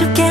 together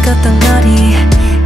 이 걷던 거리.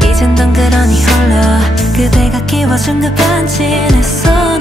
이젠 덩그러니 홀로 그대가 끼워준 그 반지냈어